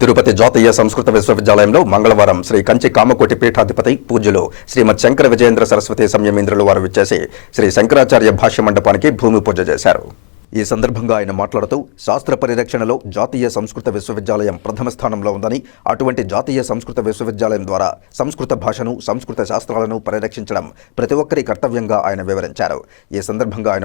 తిరుపతి జాతీయ సంస్కృత విశ్వవిద్యాలయంలో మంగళవారం శ్రీ కంచి కామకోటి పీఠాధిపతి పూజ్యులు శ్రీమద్ శంకర విజయేంద్ర సరస్వతి సంయమేంద్రులు వారు విచ్చేసి శ్రీ శంకరాచార్య భాష్య మండపానికి భూమి పూజ చేశారు. ఈ సందర్భంగా ఆయన మాట్లాడుతూ శాస్త్ర పరిరక్షణలో జాతీయ సంస్కృత విశ్వవిద్యాలయం ప్రథమ స్థానంలో ఉందని అటువంటి జాతీయ సంస్కృత విశ్వవిద్యాలయం ద్వారా సంస్కృత భాషను సంస్కృత శాస్త్రాలను పరిరక్షించడం ప్రతి ఒక్కరి కర్తవ్యంగా ఆయన వివరించారు. ఈ సందర్భంగా ఆయన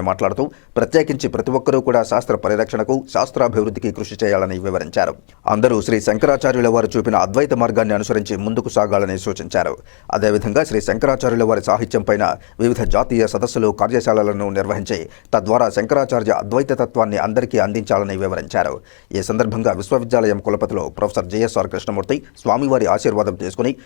మాట్లాడుతూ ప్రత్యేకించి ప్రతి ఒక్కరూ కూడా శాస్త్ర పరిరక్షణకు శాస్త్రాభివృద్ధికి కృషి చేయాలని వివరించారు. అందరూ శ్రీ శంకరాచార్యుల వారు చూపిన అద్వైత మార్గాన్ని అనుసరించి ముందుకు సాగాలని సూచించారు. అదేవిధంగా శ్రీ శంకరాచార్యుల వారి సాహిత్యం పైన వివిధ జాతీయ సదస్సులు కార్యశాలలను నిర్వహించి తద్వారా శంకరాచార్య అద్వైత తత్వాన్ని అందరికీ అందించాలని వివరించారు. ఈ సందర్భంగా విశ్వవిద్యాలయం కులపతిలో ప్రొఫెసర్ జేఎస్ఆర్ కృష్ణమూర్తి స్వామివారి ఆశీర్వాదం తీసుకుని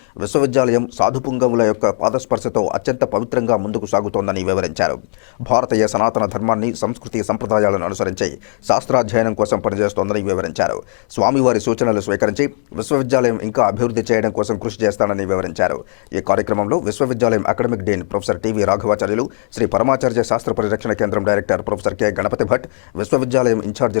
విశ్వవిద్యాలయం సాధుపుంగముల యొక్క పాదస్పర్శతో అత్యంత పవిత్రంగా ముందుకు సాగుతోందని వివరించారు. భారతీయ సనాతన ధర్మాన్ని సంస్కృతి సంప్రదాయాలను అనుసరించి శాస్త్రాధ్యయనం కోసం పనిచేస్తోందని వివరించారు. స్వామివారి సూచనలు స్వీకరించి విశ్వవిద్యాలయం ఇంకా అభివృద్ధి చేయడం కోసం కృషి చేస్తానని వివరించారు. ఈ కార్యక్రమంలో విశ్వవిద్యాలయం academic dean professor T V Raghavacharyulu Shri Paramacharya శాస్త్ర పరిరక్షణ కేంద్రం director professor K Ganapathi Bhat విశ్వవిద్యాలయం incharge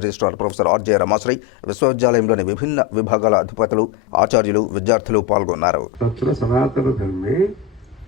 registrar professor RJ Ramasri విశ్వవిద్యాలయంలోని విభిన్న విభాగాల అధిపతులు ఆచార్యులు విద్యార్థులు పాల్గొన్నారు तत्र सनातनधर्मे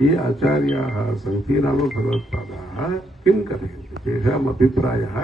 ये आचार्याः सन्ति नाम भगवत्पादाः किं कथयन्ति तेषाम् अभिप्रायः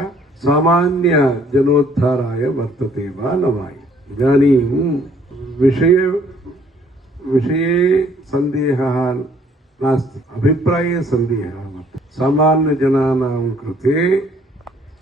सामान्यजनोद्धाराय वर्तते वा न वा इति। इदानीं विषय विषये सन्देहः नास्ति अभिप्राये सन्देहः वर्तते सामान्यजनानां कृते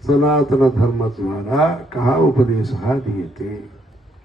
सनातनधर्मद्वारा उपदेश दिए दीयते।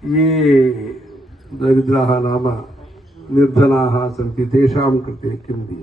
ये दरिद्रा नाम निर्धना सी तेषां कृते किं दीयते?